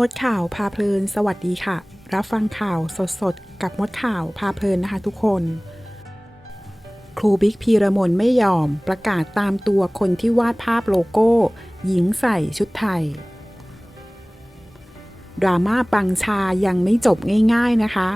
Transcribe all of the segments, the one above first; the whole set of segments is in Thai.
มดข่าวพาเพลิน สวัสดีค่ะ รับฟังข่าวสดๆ กับมดข่าวพาเพลินนะคะทุกคน ครูบิ๊กพีระมนไม่ยอมประกาศตามตัวคนที่วาดภาพโลโก้ หญิงใส่ชุดไทย ดราม่าปังชายังไม่จบง่าย ๆนะคะ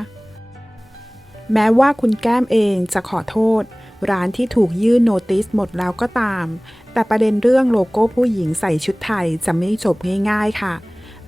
แม้ว่าคุณแก้มเองจะขอโทษ ร้านที่ถูกยื่นโนติสหมดแล้วก็ตาม แต่ประเด็นเรื่องโลโก้ผู้หญิงใส่ชุดไทยจะไม่จบง่าย ๆ ค่ะ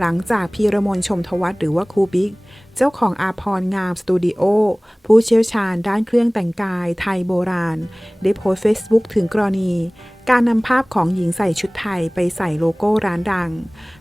หลังจากพีระมนชมทวัฒน์หรือว่าครูบิ๊ก เจ้าของอาพรงามสตูดิโอผู้เชี่ยวชาญด้านเครื่องแต่งกายไทยโบราณ ได้โพสต์เฟซบุ๊กถึงกรณี การนำภาพของหญิงใส่ชุดไทยไปใส่โลโก้ร้านดัง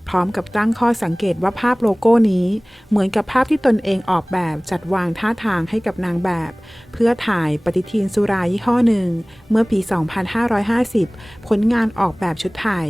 พร้อมกับตั้งข้อสังเกตว่าภาพโลโก้นี้ เหมือนกับภาพที่ตนเองออกแบบจัดวางท่าทางให้กับนางแบบ เพื่อถ่ายปฏิทินสุรายี่ห้อหนึ่ง เมื่อปี 2550 ผลงานออกแบบชุดไทย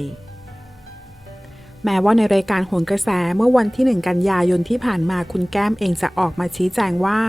แม้ว่าในรายการโหนกระแสเมื่อวันที่ 1 กันยายนที่ผ่านมาคุณแก้มเองจะออกมาชี้แจงว่า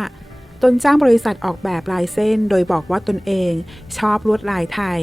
ตนจ้างบริษัทออกแบบลายเส้น โดยบอกว่าตนเองชอบลวดลายไทย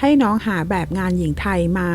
ให้น้องหาแบบงานหญิงไทยมา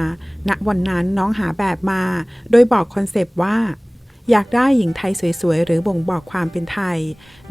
ณ วันนั้นน้องหาแบบมา โดยบอกคอนเซปต์ว่า อยากได้หญิงไทยสวยๆ หรือบ่งบอกความเป็นไทย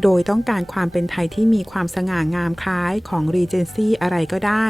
โดยต้องการความเป็นไทยที่มีความสง่างามคล้ายของรีเจนซี่อะไรก็ได้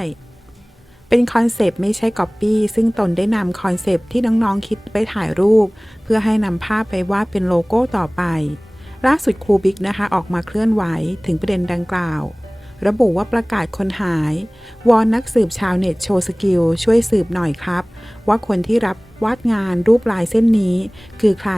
เป็นคอนเซปต์ไม่ใช่ก๊อปปี้ซึ่งตนได้นำคอนเซปต์ที่น้องๆคิดไปถ่ายรูป เพื่อให้นำภาพไปวาดเป็นโลโก้ต่อไป ล่าสุดครูบิ๊กนะคะออกมาเคลื่อนไหวถึงประเด็นดังกล่าว ระบุว่าประกาศคนหาย วอนนักสืบชาวเน็ตโชว์สกิลช่วยสืบหน่อยครับ ว่าคนที่รับวาดงานรูปลายเส้นนี้ คือใคร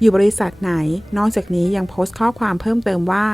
อยู่บริษัทไหน นอกจากนี้ยังโพสต์ข้อความเพิ่มเติมว่า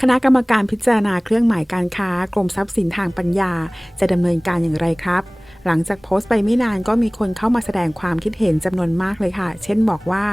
คณะกรรมการพิจารณาเครื่องหมายการค้ากรมทรัพย์สินทางปัญญา จะดำเนินการอย่างไรครับ หลังจากโพสต์ไปไม่นานก็มีคนเข้ามาแสดงความคิดเห็นจำนวนมากเลยค่ะ เช่นบอกว่า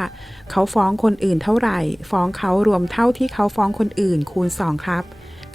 เขาฟ้องคนอื่นเท่าไหร่ ฟ้องเขารวมเท่าที่เขาฟ้องคนอื่นคูณ 2 ครับ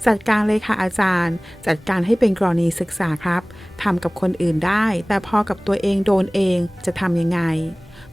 จัดการเลยค่ะอาจารย์ จัดการให้เป็นกรณีศึกษาครับทำกับคนอื่นได้ แต่พอกับตัวเองโดนเองจะทำยังไง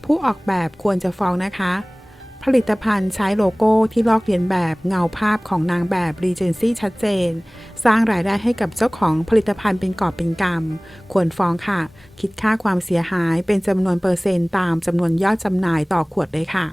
ผู้ออกแบบควรจะฟ้องนะคะ ผลิตภัณฑ์ใช้โลโก้ที่ลอกเลียนแบบเงาภาพของนางแบบรีเจนซี่ชัดเจน สร้างรายได้ให้กับเจ้าของผลิตภัณฑ์เป็นกอบเป็นกำควรฟ้องค่ะ คิดค่าความเสียหายเป็นจำนวนเปอร์เซ็นต์ตามจำนวนยอดจำหน่ายต่อขวดเลยค่ะ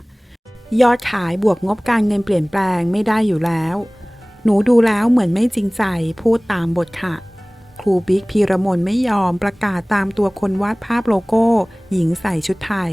ยอดขายบวกงบการเงินเปลี่ยนแปลงไม่ได้อยู่แล้ว หนูดูแล้วเหมือนไม่จริงใจพูดตามบทค่ะครูบิ๊กพีระมนไม่ยอมประกาศตามตัวคนวาดภาพโลโก้ หญิงใส่ชุดไทย